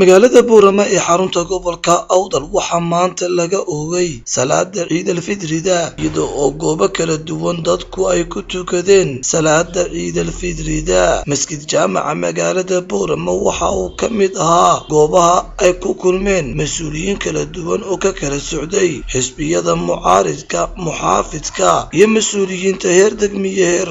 magaalada buurama ee xarunta gobolka awdal waxaa maanta laga oogay salaada ciidalfidrida iyada oo goobo kala duwan dadku ay ku tukadeen salaada ciidalfidrida masjid jaamaca magaalada buurama waxa uu ka mid ahaa goobaha ay ku kulmeen mas'uuliyiin kala duwan oo ka kala socday xisbiyada mucaaridka muxaafidka iyo mas'uuliyiinta heer degmiyo heer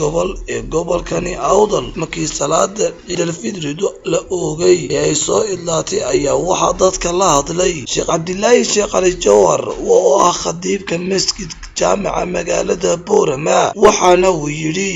gobol ee gobolkani awdal. Markii salaada ciidalfidridu la oogay ee ay soo idlaatay ayaa waxaa dadka la hadlay. Sheekh cabdilaahi sheekh cali jawhar oo ah khadiibka masjid jaamaca magaalada buurama waxaana uu yidhi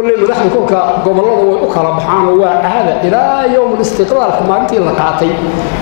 kulley madaxda kolka gobollada way u kala baxaan oo waa caada ilaa yowmal istiqlaalka maalintii la qaatay.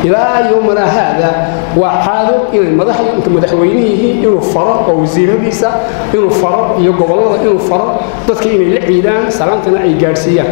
Ilaa yowmana haada waa caado inay madaxdu inta madaxweynihii inuu faro oo wasiiradiisa inuu faro iyo gobollada inuu faro dadka inay la ciidaan salaantana ay gaadhsiiyaan.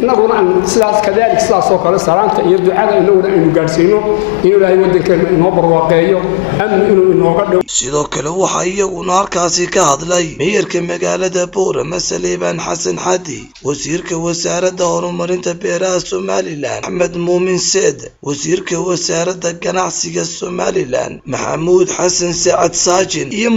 Innaguna aan sidaas kadalik sidaas oo kale salaanta iyo ducada innaguna aynu gaadhsiino. In ilaahay waddankeena inoo barwaaqeeyo amni inuu inooga dhow. Sidoo kale waxaa iyaguna halkaasi ka hadlay meeyarka magaalada buurama saleebaan xasan xadi wasiirka wasaaradda horumarinta beeraha somalilan axmed muumin seed wasiirka wasaaradda ganacsiga somalilan maxamuud xasan sacad saajin iyo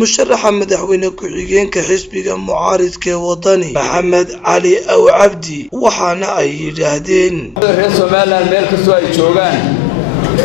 musharaxa madaxweyne ku-xigeenka xisbiga mucaaridka ee wadani maxamed cali aw cabdi waxaana ay yidhaahdeen reer somalilan meel kastoo ay joogaan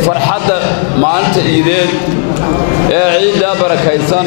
farxadda maalinta ciideed ee ciiddaa barakaysan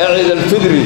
ee ciidalfidri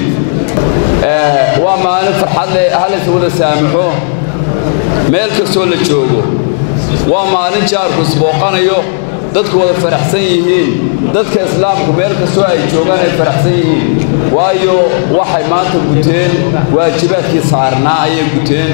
waa maalin farxad leh halis wada saamaxo. Meel kastoo la joogo waa maalin jaarku isbooqanayo dadku wada faraxsan yihiin. Dadka islaamku meel kastoo ay joogaan ay faraxsan yihiin. Waayo waxay maanta guteen waajibaadkii saarnaa ayay guteen.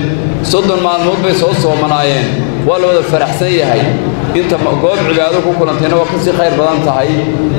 Soddon maalmood bay soo soomanaayeen. Waa la wada faraxsan yahay. Inta goob cibaado ku kulantayna waa ka sii khayr badan tahay.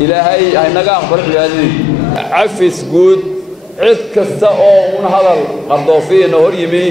Ilaahay haynaga aqbalo cibaadadii. Cafis guud cid kasta oo un hadal qardoofiina hor yimi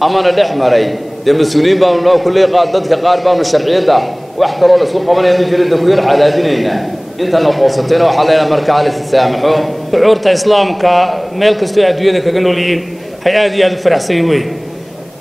amana dhex maray. Dee mas'uuliyiin baanu noo kulley qaad dadka qaar baanu sharciyadda. Wax kaloo la isku qabanaya ma jirin ku yar cadaadinaynaa intana qoosatayna waxaa leenahay marka halis saamaxo. Shucuurta islaamka meel kastoo adduunyada kaga nool yihiin hay aad iyo aad u faraxsan yihiin wey.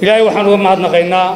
Ilaahay waxaan uga mahadnaqaynaa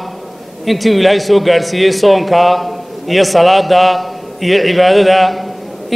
intii uu ilaahay soo gaadhsiiyey soonka iyo salaadda iyo cibaadada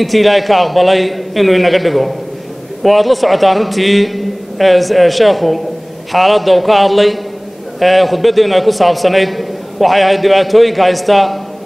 intii ilaahay ka aqbalay inuu inaga dhigo waad la socotaan runtii sheekhu xaaladda uu ka hadlay khudbaddeennu ay ku saabsanayd waxay ahayd dhibaatooyinka haysta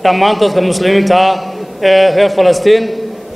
dhammaan dadka muslimiintaa ee reer falastiin.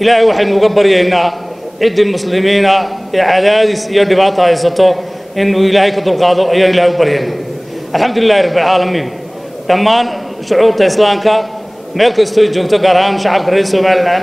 Ilaahay waxaynu uga baryaynaa ciddii muslimiina ee cadaadis iyo dhibaata haysato inuu ilaahay ka dulqaado ayaan ilahay u baryaynaa. Alxamdulilahi rabbilcaalamiin dhammaan shucuurta islaamka meel kastoo joogto gaar ahaan shacabka reer somalilan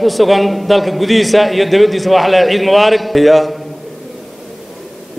ku sugan dalka gudihiisa iyo dabaddiisa waxaa leehay ciid mubaarig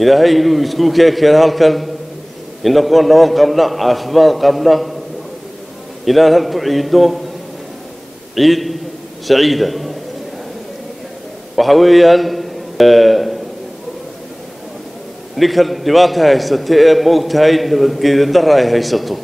ilaahay inuu iskuu keen keeno halkan innakoo nabad qabna caafimaad qabna inaan hal ku ciid saciida. Waxaa weeyaan ninkan dhibaata haysata ee moog tahay nabadgeeda darra ay haysato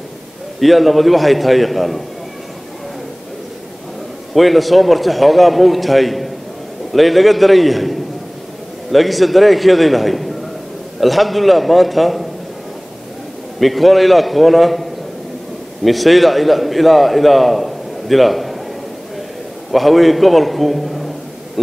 iyo nabadi waxay tahay yaqaano wayna soo martay xoogaa moog tahay. Laynaga daran yahay. Laakiinse dareenkeeday lahayd alxamdulilah maanta min koona ilaa koona min sayda ilaa ilaa dilaa waxa weeye gobolku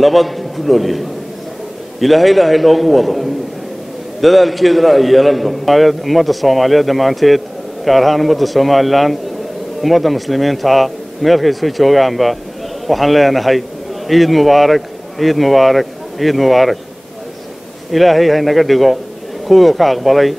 nabad ku nool yahay. Ilaahayna haynoogu wado. Dadaalkeedana ay yeelanno ummadda soomaaliyeed dhammaanteed gaar ahaan ummadda somalilan ummadda muslimiintaa meel kastoo joogaanba waxaan leenahay ciid mubaarak ciid mubaarak ciid mubaarak. Ilaahay haynaga dhigo kuwuu ka aqbalay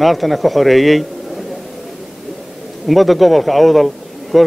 naartana ka xoreeyey. Ummadda gobolka awdal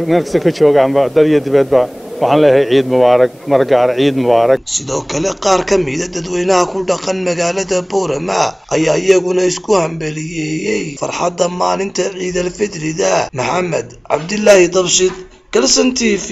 meel kasta ka joogaanba dal iyo dibadba waxaan leeyahay ciid mubaarak mar gaara ciid mubaarak. Sidoo kale qaar ka mida dadweynaha ku dhaqan magaalada buurama ayaa iyaguna isku hambeliyeeyey farxadda maalinta ciidalfidrida maxamed cabdilaahi dabshid galson t v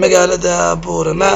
magaalada buurama